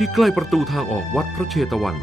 ที่ใกล้ประตูทางออกวัดพระเชตวัน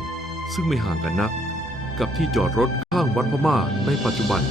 ซึ่งไม่ห่างกันนัก กับที่จอดรถข้างวัดพม่าในปัจจุบัน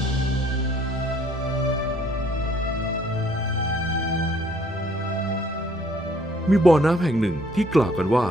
มีบ่อน้ำแห่งหนึ่งที่กล่าวกันว่า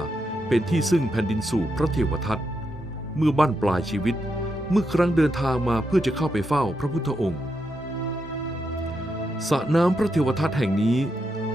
เป็นที่ซึ่งแผ่นดินสู่พระเทวทัตเมื่อบั้นปลายชีวิตเมื่อครั้งเดินทางมาเพื่อจะเข้าไปเฝ้าพระพุทธองค์สระน้ำพระเทวทัตแห่งนี้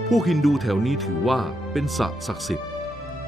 พวกฮินดูแถวนี้ถือว่าเป็นสระศักดิ์สิทธิ์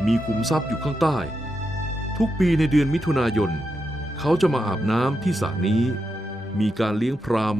มีขุมทรัพย์อยู่ข้างใต้ ทุกปีในเดือนมิถุนายน เขาจะมาอาบน้ำที่สระนี้ มีการเลี้ยงพราม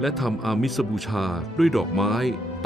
และทำอามิสบูชาด้วยดอกไม้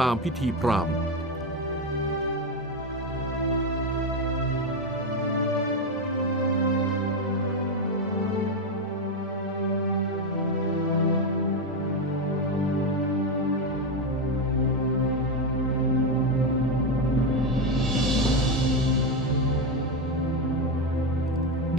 ตามพิธีพราหมณ์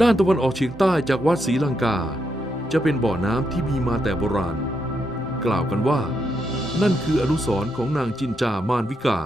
ด้านตะวันออกเฉียงใต้จากวัดศรีลังกา จะเป็นบ่อน้ำที่มีมาแต่โบราณ กล่าวกันว่า นั่นคืออนุสรณ์ของนางจินจามานวิกา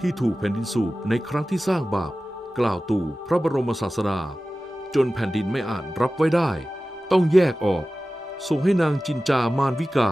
ที่ถูกแผ่นดินสูบในครั้งที่สร้างบาป กล่าวตู่พระบรมศาสดา จนแผ่นดินไม่อาจรับไว้ได้ ต้องแยกออก ส่งให้นางจินจามานวิกา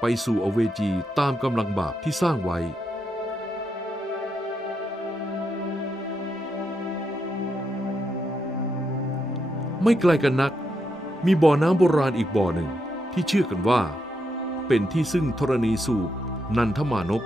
ไปสู่อเวจีตามกำลังบาปที่สร้างไว้ ไม่ไกลกันนัก มีบ่อน้ำโบราณอีกบ่อหนึ่งที่เชื่อกันว่า เป็นที่ซึ่งธรณีสูบนันทมานพ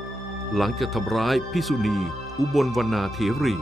หลังจากทำร้ายพิสุณี อุบลวรรณาเทรี